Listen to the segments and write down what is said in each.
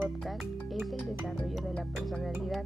podcast es el desarrollo de la personalidad,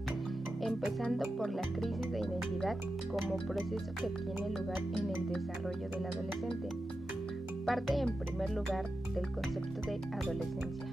empezando por la crisis de identidad como proceso que tiene lugar en el desarrollo del adolescente. Parte en primer lugar del concepto de adolescencia,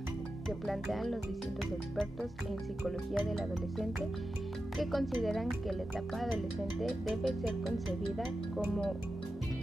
que plantean los distintos expertos en psicología del adolescente que consideran que la etapa adolescente debe ser concebida como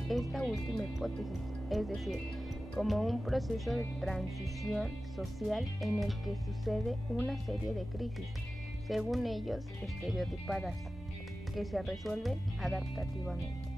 esta última hipótesis, es decir, como un proceso de transición social en el que sucede una serie de crisis, según ellos estereotipadas, que se resuelven adaptativamente.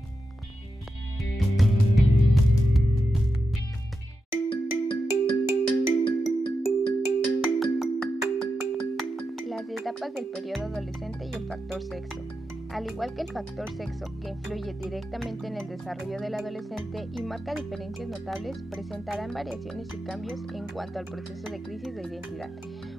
Las etapas del periodo adolescente y el factor sexo. Al igual que el factor sexo, que influye directamente en el desarrollo del adolescente y marca diferencias notables, presentarán variaciones y cambios en cuanto al proceso de crisis de identidad.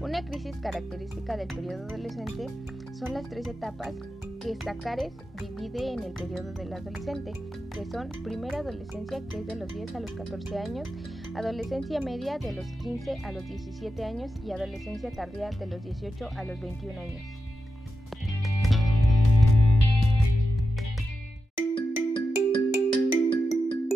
Una crisis característica del periodo adolescente son las tres etapas que Staccares divide en el periodo del adolescente, que son primera adolescencia, que es de los 10 a los 14 años, adolescencia media de los 15 a los 17 años y adolescencia tardía de los 18 a los 21 años.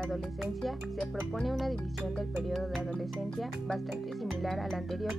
La adolescencia se propone una división del periodo de adolescencia bastante similar a la anterior.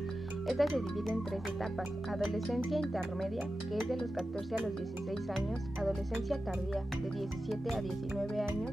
Esta se divide en tres etapas, adolescencia intermedia, que es de los 14 a los 16 años, adolescencia tardía, de 17 a 19 años,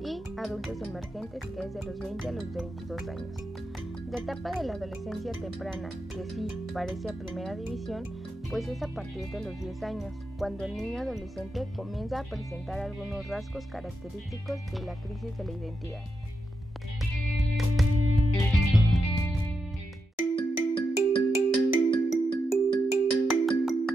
y adultos emergentes, que es de los 20 a los 22 años. La etapa de la adolescencia temprana, que sí parece a primera división, pues es a partir de los 10 años, cuando el niño adolescente comienza a presentar algunos rasgos característicos de la crisis de la identidad.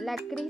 La crisis.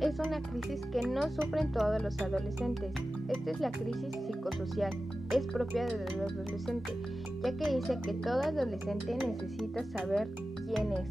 Es una crisis que no sufren todos los adolescentes. Esta es la crisis psicosocial. Es propia del adolescente ya que dice que todo adolescente necesita saber quién es.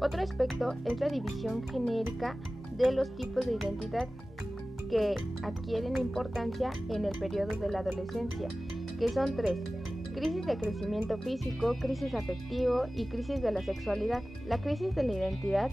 Otro aspecto es la división genérica de los tipos de identidad que adquieren importancia en el periodo de la adolescencia, que son tres. Crisis de crecimiento físico, crisis afectivo y crisis de la sexualidad. La crisis de la identidad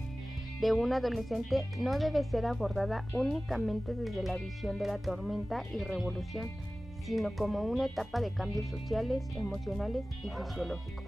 de un adolescente no debe ser abordada únicamente desde la visión de la tormenta y revolución, sino como una etapa de cambios sociales, emocionales y fisiológicos.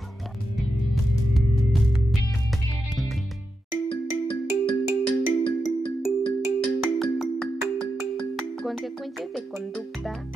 Consecuencias de conducta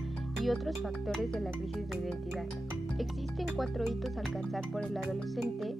y otros factores de la crisis de identidad. Existen cuatro hitos a alcanzar por el adolescente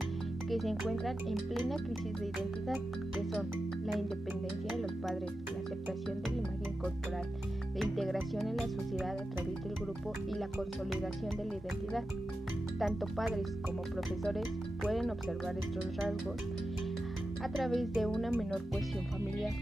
que se encuentran en plena crisis de identidad, que son la independencia de los padres, la aceptación de la imagen corporal, la integración en la sociedad a través del grupo y la consolidación de la identidad. Tanto padres como profesores pueden observar estos rasgos a través de una menor cohesión familiar,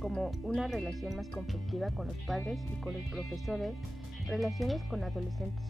como una relación más conflictiva con los padres y con los profesores, relaciones con adolescentes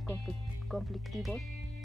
conflictivos,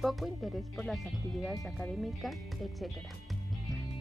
poco interés por las actividades académicas, etc.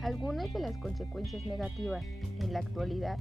Algunas de las consecuencias negativas en la actualidad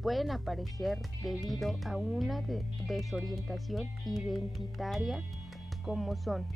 pueden aparecer debido a una desorientación identitaria como son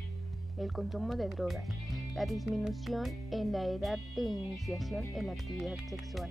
el consumo de drogas, la disminución en la edad de iniciación en la actividad sexual,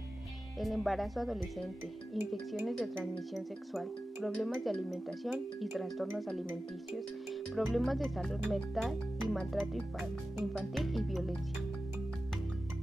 el embarazo adolescente, infecciones de transmisión sexual, problemas de alimentación y trastornos alimenticios, problemas de salud mental y maltrato infantil y violencia.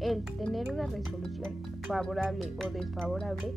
El tener una resolución favorable o desfavorable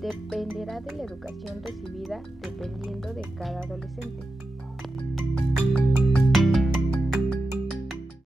dependerá de la educación recibida dependiendo de cada adolescente.